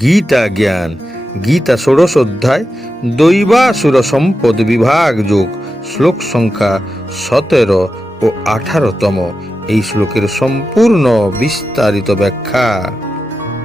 গীতা জ্ঞান, গীতা ষোড়শ অধ্যায় দৈবাসুর সম্পদ বিভাগ যোগ, শ্লোক সংখ্যা সতেরো ও আঠারোতম। এই শ্লোকের সম্পূর্ণ বিস্তারিত ব্যাখ্যা।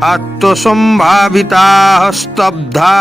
আত্মসম্ভাবিতা স্তব্ধা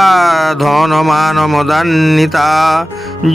ধনমানমদান্বিতা,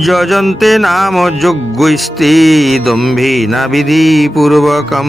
যজন্তে নাম যজ্ঞস্তে দম্ভেনা বিধিপূর্বকম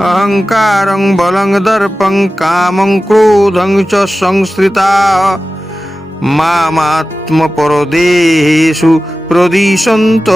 অহংকারং বলং দর্পং কামং ক্রোধং চ সংশ্রিতা মামাত্মপরদেহেষু প্রদিশন্ত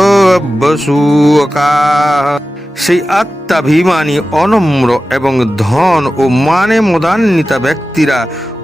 সেই আত্মাভিমানী অনম্র এবং ধন ও মানে মদান্বিতা ব্যক্তিরা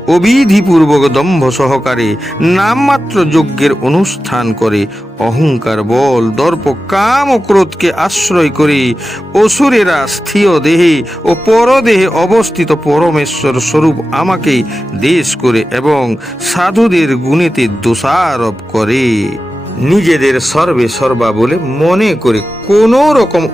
অবিধিপূর্বক দম্ভ সহকারে নামমাত্র যজ্ঞের অনুষ্ঠান করে অহংকার বল, দর্প, কাম ও ক্রোধকে আশ্রয় করে অসুরেরা স্থিয় দেহে ও পরদেহে অবস্থিত পরমেশ্বর স্বরূপ আমাকে দেশ করে এবং সাধুদের গুণেতে দোষারোপ করে। নিজেদের সর্বে সর্বা বলে মনে করে কোনো রকম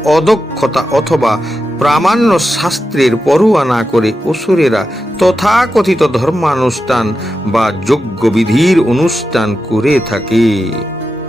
অদক্ষতা অথবা প্রামাণ্য শাস্ত্রের পড়ুয়া না করে অসুরেরা তথাকথিত ধর্মানুষ্ঠান বা যজ্ঞবিধির অনুষ্ঠান করে থাকে।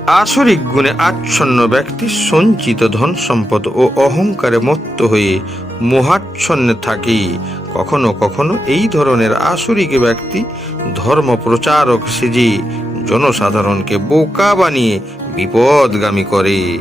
আসরিক গুণে আচ্ছন্ন ব্যক্তি সঞ্চিত ধন সম্পদ ও অহংকারে মত্ত হয়ে মোহাচ্ছন্নে থাকে। কখনো কখনো এই ধরনের আসরিক ব্যক্তি ধর্ম প্রচারক সেজে জনসাধারণকে বোকা বানিয়ে বিপদগামী করে।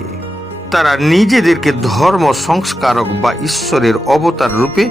তারা নিজেদেরকে ধর্ম, সংস্কারক বা ঈশ্বরের অবতার রূপে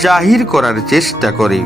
জাহির করার চেষ্টা করে।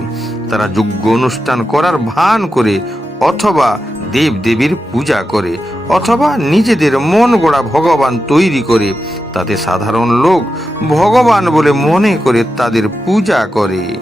তারা যোগ্য অনুষ্ঠান করার ভান করে অথবা দেব দেবীর পূজা করে অথবা নিজেদের মন গড়া ভগবান তৈরি করে। তাতে সাধারণ লোক ভগবান বলে মনে করে তাদের পূজা করে।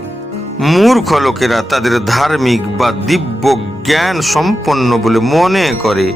মূর্খ লোকেরা তাদের ধার্মিক বা দিব্য জ্ঞান সম্পন্ন বলে মনে করে।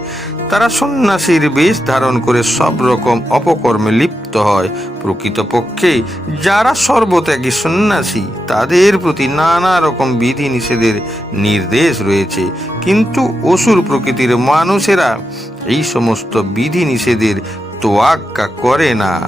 তারা সন্ন্যাসীর বেশ ধারণ করে সব রকম অপকর্মে লিপ্ত হয়। প্রকৃতপক্ষে যারা সর্বত্যাগী সন্ন্যাসী, তাদের প্রতি নানা রকম বিধি নিষেধের নির্দেশ রয়েছে। কিন্তু অসুর প্রকৃতির মানুষেরা এই সমস্ত বিধি নিষেধের তোয়াক্কা করে না।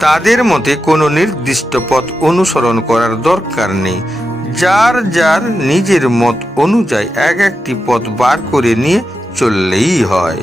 তাদের মতে কোনো নির্দিষ্ট পথ অনুসরণ করার দরকার নেই। যার যার নিজের মত অনুযায়ী এক একটি পথ বার করে নিয়ে চললেই হয়।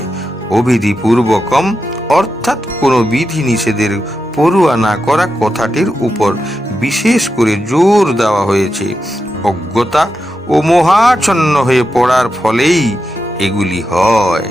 অবিধিপূর্বকম, অর্থাৎ কোনো বিধি নিষেধের পড়ুয়া না করা কথাটির উপর বিশেষ করে জোর দেওয়া হয়েছে। অজ্ঞতা ও মোহাচ্ছন্ন হয়ে পড়ার ফলেই এগুলি হয়।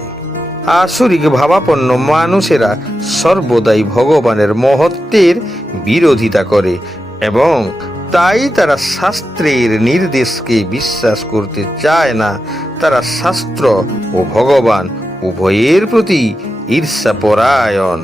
আসরিক ভাবাপন্ন মানুষেরা সর্বদাই ভগবানের মহত্বের বিরোধিতা করে এবং তাই তারা শাস্ত্রের নির্দেশকে বিশ্বাস করতে চায় না। তারা শাস্ত্র ও ভগবান উভয়ের প্রতি ঈর্ষাপরায়ণ।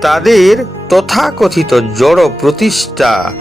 তাদের তথাকথিত জড় প্রতিষ্ঠা,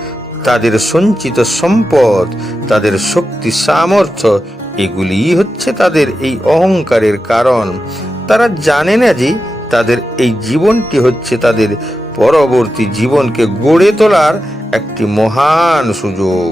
তাদের সঞ্চিত সম্পদ, তাদের শক্তি সামর্থ্য, এগুলি হচ্ছে তাদের এই অহংকারের কারণ। তারা জানে না যে তাদের এই জীবনটি হচ্ছে তাদের পরবর্তী জীবনকে গড়ে তোলার একটি মহান সুযোগ।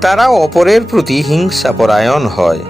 তারা অপরের প্রতি হিংসাপরায়ণ হয়।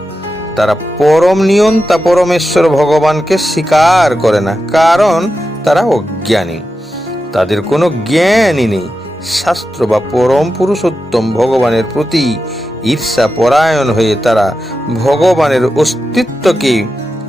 তারা পরম নিয়ন্তা পরমেশ্বর ভগবানকে স্বীকার করে না, কারণ তারা অজ্ঞানী। তাদের কোনো জ্ঞানই নেই। শাস্ত্র বা পরম পুরুষোত্তম ভগবানের প্রতি ঈর্ষা পরায়ণ হয়ে তারা ভগবানের অস্তিত্বকে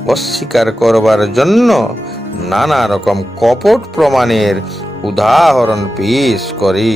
অস্বীকার করবার জন্য নানা রকম কপট প্রমাণের উদাহরণ পেশ করে।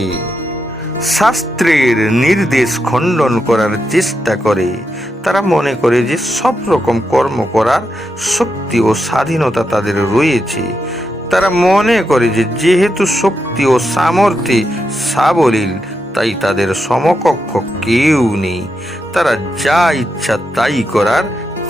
শাস্ত্রের নির্দেশ খণ্ডন করার চেষ্টা করে। তারা মনে করে যে সব রকম কর্ম করার শক্তি ও স্বাধীনতা তাদের রয়েছে। তারা মনে করে যে যেহেতু শক্তি ও সামর্থ্যে সাবলীল, তাই তাদের সমকক্ষ কেউ নেই। তারা যা ইচ্ছা তাই করার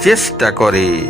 চেষ্টা করে।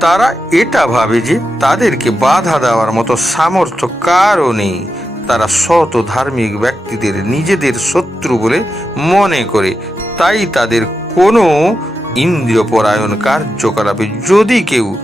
তারা এটা ভাবে যে তাদেরকে বাধা দেওয়ার মতো সামর্থ্য কারও নেই। তারা শত ধার্মিক ব্যক্তিদের নিজেদের শত্রু বলে মনে করে। তাই তাদের কোনো ইন্দ্রিয়পরায়ণ কার্যকলাপে যদি কেউ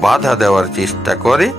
বাধা দেওয়ার চেষ্টা করে,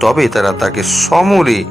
তবে তারা তাকে সমরে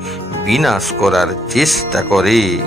বিনাশ করার চেষ্টা করে।